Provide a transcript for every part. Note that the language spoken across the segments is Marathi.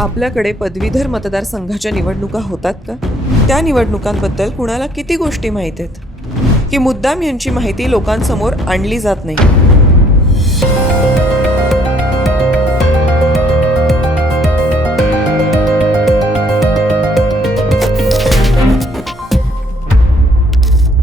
आपल्याकडे पदवीधर मतदारसंघाच्या निवडणुका होतात का? त्या निवडणुकांबद्दल कुणाला किती गोष्टी माहीत आहेत? की मुद्दाम यांची माहिती लोकांसमोर आणली जात नाही?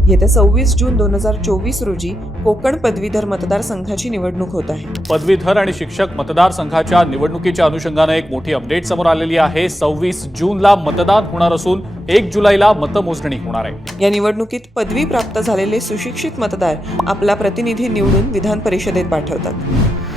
येत्या सव्वीस जून दोन हजार चोवीस रोजी कोकण पदवीधर मतदारसंघाची निवडणूक होत आहे. पदवीधर आणि शिक्षक मतदारसंघाच्या निवडणुकीच्या अनुषंगाने एक मोठी अपडेट समोर आलेली आहे. सव्वीस जूनला मतदान होणार असून एक जुलैला मतमोजणी होणार आहे. या निवडणुकीत पदवी प्राप्त झालेले सुशिक्षित मतदार आपला प्रतिनिधी निवडून विधान परिषदेत पाठवतात.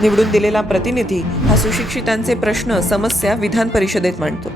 निवडून दिलेला प्रतिनिधी हा सुशिक्षितांचे प्रश्न समस्या विधान परिषदेत मांडतो.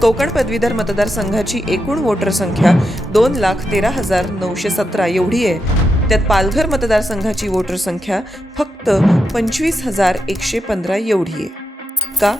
कोकण पदवीधर मतदारसंघाची एकूण वोटर संख्या दोन लाख तेरा हजार नऊशे सतरा एवढी आहे. त्यात पालघर मतदारसंघाची वोटर संख्या फक्त पंचवीस हजार एकशे पंधरा एवढी आहे. का?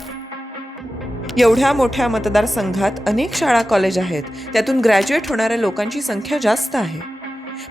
एवढ्या मोठ्या मतदारसंघात अनेक शाळा कॉलेज आहेत. त्यातून ग्रॅज्युएट होणाऱ्या लोकांची संख्या जास्त आहे.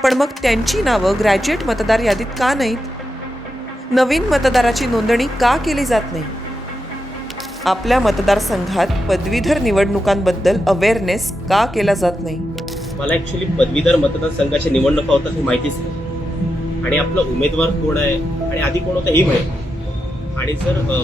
पण मग त्यांची नावं ग्रॅज्युएट मतदार यादीत का नाहीत? नवीन मतदाराची नोंदणी का केली जात नाही? आपल्या मतदारसंघात पदवीधर निवडणुकांबद्दल अवेअरनेस का केला जात नाही? मला ऍक्च्युली पदवीधर मतदारसंघाच्या निवडणुका होतात हे माहितीच नाही. आणि आपला उमेदवार कोण आहे? आणि आधी कोण होता हे माहिती आणि जर अ,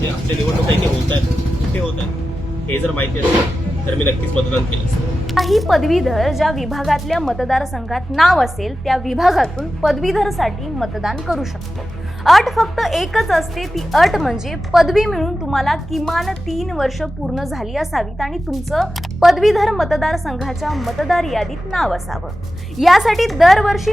जे आपल्या निवडणुका इथे होत आहेत कुठे होत आहेत हे जर माहिती असेल तर मी नक्कीच मतदान केलं असतं काही पदवीधर ज्या विभागातल्या मतदारसंघात नाव असेल त्या विभागातून पदवीधरसाठी मतदान करू शकतो. अट फक्त एकच असते ती अट म्हणजे पदवी मिळून तुम्हाला किमान तीन वर्ष पूर्ण झाली असावीत आणि तुमचं पदवीधर मतदारसंघाच्या मतदार यादीत नाव असावं. यासाठी दरवर्षी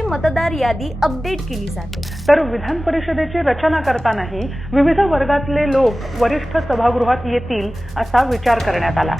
मतदार यादी अपडेट केली जाते. तर विधान परिषदेची रचना करतानाही विविध वर्गातले लोक वरिष्ठ सभागृहात येतील असा विचार करण्यात आला.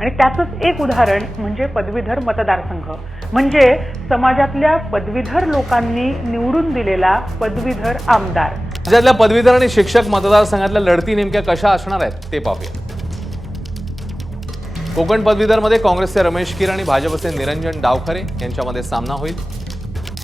आणि त्याचंच एक उदाहरण म्हणजे पदवीधर मतदारसंघ म्हणजे समाजातल्या पदवीधर लोकांनी निवडून दिलेला पदवीधर आमदार. राज्यातल्या पदवीधर आणि शिक्षक मतदारसंघातल्या लढती नेमक्या कशा असणार आहेत ते पाहूया. कोकण पदवीधरमध्ये काँग्रेसचे रमेश किर आणि भाजपचे निरंजन डावखरे यांच्यामध्ये सामना होईल.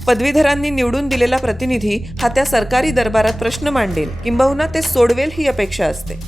पदवीधरांनी निवडून दिलेला प्रतिनिधी हा त्या सरकारी दरबारात प्रश्न मांडेल. किंबहुना ते सोडवेल ही अपेक्षा असते.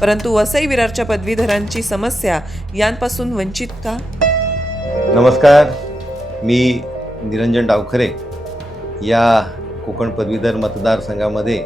परंतु वसई विरारच्या पदवीधरांची समस्या यांपासून वंचित का? नमस्कार मी निरंजन डावखरे. या कोकण पदवीधर मतदारसंघामध्ये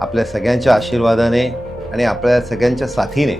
आपल्या सगळ्यांच्या आशीर्वादाने आणि आपल्या सगळ्यांच्या साथीने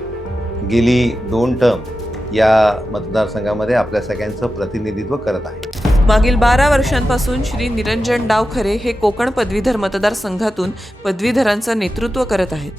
गेली दोन टर्म या मतदारसंघामध्ये आपल्या सगळ्यांचं प्रतिनिधित्व करत आहे. मागील बारा वर्षांपासून श्री निरंजन डावखरे हे कोकण पदवीधर मतदारसंघातून पदवीधरांचं नेतृत्व करत आहेत.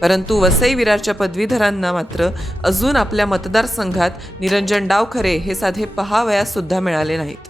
परंतु वसई विरारच्या पदवीधरांना मात्र अजून आपल्या मतदारसंघात निरंजन डावखरे हे साधे पहावयास सुद्धा मिळाले नाहीत.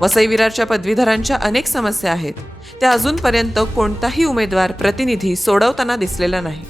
वसई विरारच्या पदवीधरांच्या अनेक समस्या आहेत. त्या अजूनपर्यंत कोणताही उमेदवार प्रतिनिधी सोडवताना दिसलेला नाही.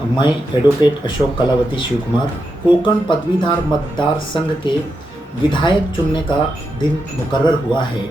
मैं एडवोकेट अशोक कलावती शिवकुमार कोकण पदवीधर मतदार संघ के विधायक चुनने का दिन मुकर्र हुआ है.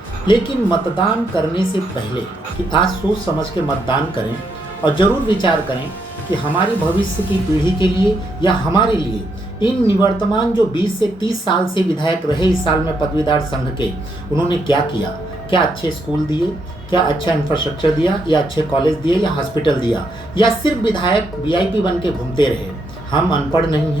लेकिन मतदान करने से पहले कि आज सोच समझ के मतदान करें और ज़रूर विचार करें कि हमारी भविष्य की पीढ़ी के लिए या हमारे लिए इन निवर्तमान जो 20 से 30 साल से विधायक रहे इस साल में पदवीदार संघ के, उन्होंने क्या किया? क्या अच्छे स्कूल दिए? क्या अच्छा इंफ्रास्ट्रक्चर दिया? या अच्छे कॉलेज दिए? या हॉस्पिटल दिया? या सिर्फ़ विधायक वीआईपी बन के घूमते रहे? हम अनपढ़ नहीं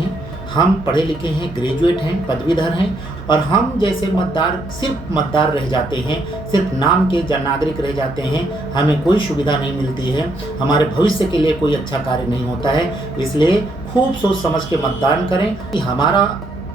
हैं। हम पढ़े लिखे हैं ग्रेजुएट हैं पदवीधर हैं और हम जैसे मतदार सिर्फ मतदार रह जाते हैं सिर्फ नाम के जन नागरिक रह जाते हैं हमें कोई सुविधा नहीं मिलती है हमारे भविष्य के लिए कोई अच्छा कार्य नहीं होता है इसलिए खूब सोच समझ के मतदान करें कि हमारा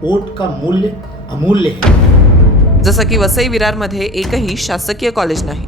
वोट का मूल्य अमूल्य है। जसं की वसई विरारमध्ये एकही शासकीय कॉलेज नाही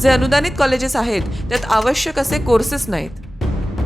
जे अनुदानित कॉलेजेस आहेत त्यात आवश्यक असे कोर्सेस नाहीत.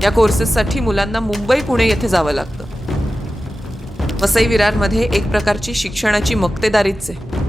या कोर्सेससाठी मुलांना मुंबई पुणे येथे जावं लागतं. वसई विरारमध्ये एक प्रकारची शिक्षणाची मक्तेदारीच आहे.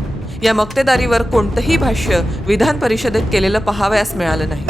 या मक्तेदारीवर कोणतंही भाष्य विधान परिषदेत केलेलं पहावयास मिळालं नाही.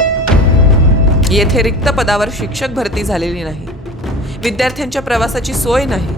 येथे रिक्त पदावर शिक्षक भरती झालेली नाही. विद्यार्थ्यांच्या प्रवासाची सोय नाही.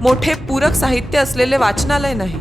मोठे पूरक साहित्य असलेले वाचनालय नाही.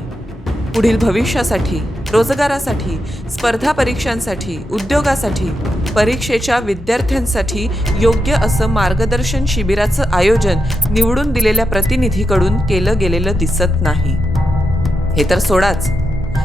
पुढील भविष्यासाठी रोजगारासाठी स्पर्धा परीक्षांसाठी उद्योगासाठी परीक्षेच्या विद्यार्थ्यांसाठी योग्य असं मार्गदर्शन शिबिराचं आयोजन निवडून दिलेल्या प्रतिनिधीकडून केलं गेलेलं दिसत नाही. हे तर सोडाच.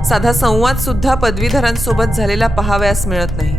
साधा संवाद सुद्धा पदवीधरांसोबत झालेला पहावयास मिळत नाही.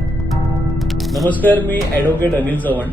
नमस्कार मी ॲडव्होकेट अनिल चव्हाण.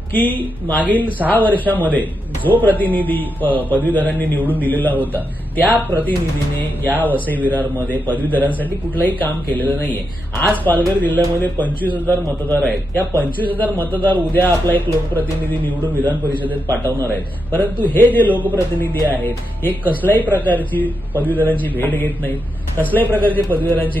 की मागील सहा वर्षामध्ये जो प्रतिनिधी पदवीधरांनी निवडून दिलेला होता त्या प्रतिनिधीने या वसई विरारमध्ये पदवीधरांसाठी कुठलंही काम केलेलं नाहीये. आज पालघर जिल्ह्यामध्ये पंचवीस हजार मतदार आहेत. या पंचवीस हजार मतदार उद्या आपला एक लोकप्रतिनिधी निवडून विधान परिषदेत पाठवणार आहेत. परंतु हे जे लोकप्रतिनिधी आहेत हे कसल्याही प्रकारची पदवीधरांची भेट घेत नाहीत. कसल्याही प्रकारचे पदवीधरांची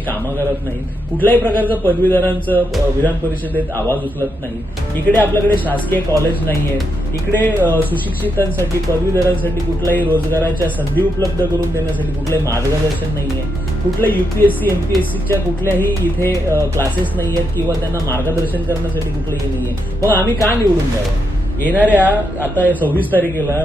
कामं करत नाहीत कुठल्याही प्रकारचं पदवीधरांचं विधान परिषदेत आवाज उचलत नाही इकडे आपल्याकडे शासकीय कॉलेज नाहीये. इकडे सुशिक्षितांसाठी पदवीधरांसाठी कुठल्याही रोजगाराच्या संधी उपलब्ध करून देण्यासाठी कुठलंही मार्गदर्शन नाहीये. कुठल्या युपीएससी एमपीएससीच्या कुठल्याही इथे क्लासेस नाहीयेत किंवा त्यांना मार्गदर्शन करण्यासाठी कुठलंही नाहीये. मग आम्ही का निवडून द्यावं? येणाऱ्या आता सव्वीस तारखेला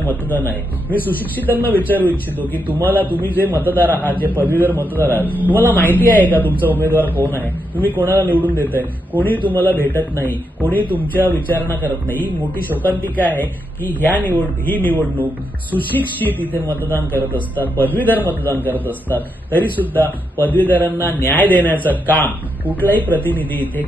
मतदान आहे. मी सुशिक्षितांना विचारू इच्छितो की तुम्हाला तुम्ही जे मतदार आहात जे पदवीधर मतदार आहात तुम्हाला माहिती आहे का तुमचा उमेदवार कोण आहे? तुम्ही कोणाला निवडून देत आहे कोणी तुम्हाला भेटत नाही कोणी तुमच्या विचारणा करत नाही. ही मोठी शोकांतिका आहे की ह्या निवड ही निवडणूक सुशिक्षित इथे मतदान करत असतात पदवीधर मतदान करत असतात. तरी सुद्धा पदवीधरांना न्याय देण्याचं काम कुठलाही प्रतिनिधी इथे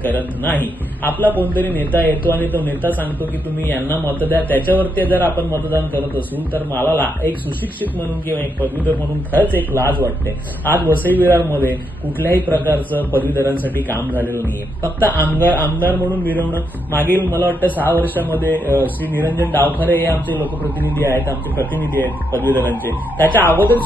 करत नाही. आपला कोणतरी नेता येतो आणि तो नेता सांगतो की तुम्ही यांना मत द्या. त्याच्यावरती जर आपण मतदान करत असू तर मला एक सुशिक्षित म्हणून किंवा एक पदवीधर म्हणून खरंच एक लाज वाटते. आज वसई विरारमध्ये कुठल्याही प्रकारचं पदवीधरांसाठी काम झालेलं नाहीये. फक्त आमदार आमदार म्हणून मिरवणं मागील मला वाटतं सहा वर्षामध्ये श्री निरंजन डावखरे हे आमचे लोकप्रतिनिधी आहेत आमचे प्रतिनिधी आहेत पदवीधरांचे. त्याच्या अगोदर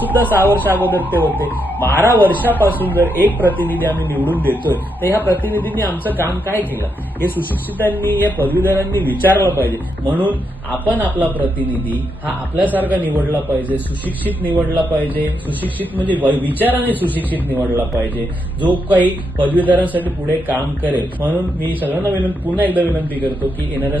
सुद्धा सहा वर्ष अगोदर ते होते. बारा वर्षापासून जर एक प्रतिनिधी आम्ही निवडून देतोय तर ह्या प्रतिनिधींनी आमचं काम काय केलं? हे सुशिक्षितांनी या पदवीधरांनी विचारलं पाहिजे. म्हणून आपण आपला प्रतिनिधी हा आपल्यासारखा निवडला पाहिजे सुशिक्षित निवडला पाहिजे. सुशिक्षित म्हणजे विचाराने सुशिक्षित निवडला पाहिजे. जो काही पदवीधरांसाठी पुढे काम करेल. म्हणून मी सगळ्यांना विनंती पुन्हा एकदा विनंती करतो की येणाऱ्या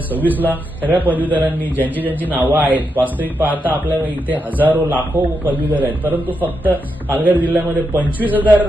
सव्वीसला सगळ्या पदवीधरांनी ज्यांची ज्यांची नावं आहेत वास्तविक पाहता आपल्या इथे हजारो लाखो पदवीधर आहेत. परंतु फक्त पालघर जिल्ह्यामध्ये पंचवीस हजार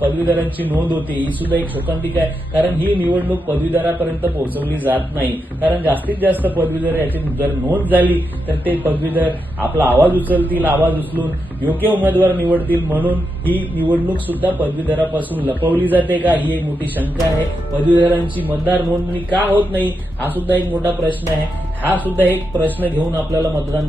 पदवीधरांची नोंद होती. ही सुद्धा एक शोकांतिका आहे. कारण ही निवडणूक पदवीधरापर्यंत पोहोचवली जात नाही. कारण जास्तीत जास्त पदवीधर याची जर नोंद झाली तर ते पदवीधर आपला आवाज उचलतील आवाज उचलून योग्य उमेदवार निवडतील म्हणून ही निवडणूक सुद्धा पदवीधरापासून लपवली जाते का? ही एक मोठी शंका आहे. पदवीधरांची मतदार नोंदणी का होत नाही? हा सुद्धा एक मोठा प्रश्न आहे. हा सुद्धा एक प्रश्न घेऊन आपल्याला मतदान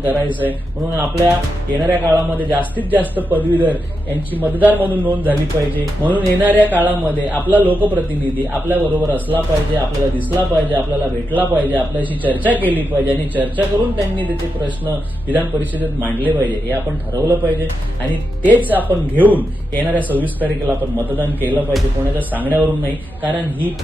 करायचं आहे म्हणून आपल्या येणाऱ्या काळामध्ये जास्तीत जास्त पदवीधर यांची मतदार म्हणून नोंद झाली पाहिजे. म्हणून येणाऱ्या काळामध्ये आपला लोकप्रतिनिधी आपल्या बरोबर असला पाहिजे आपल्याला दिसला पाहिजे आपल्याला भेटला पाहिजे आपल्याशी चर्चा केली पाहिजे आणि चर्चा करून त्यांनी त्याचे प्रश्न विधान परिषदेत मांडले पाहिजे. हे आपण ठरवलं पाहिजे आणि तेच आपण घेऊन येणाऱ्या सव्वीस तारखेला आपण मतदान केलं पाहिजे. कोणाच्या सांगण्यावरून नाही कारण ही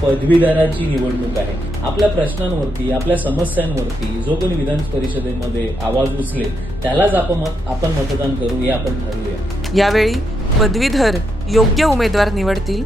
पदवीधराची निवडणूक आहे. आपल्या प्रश्नांवरती आपल्या समस्यांवरती जो कोणी विधान परिषदेमध्ये आवाज उचले त्यालाच आपण मत- आपण मतदान करू हे आपण ठरवूया. यावेळी पदवीधर योग्य उमेदवार निवडतील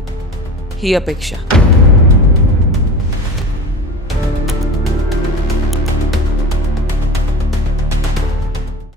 ही अपेक्षा.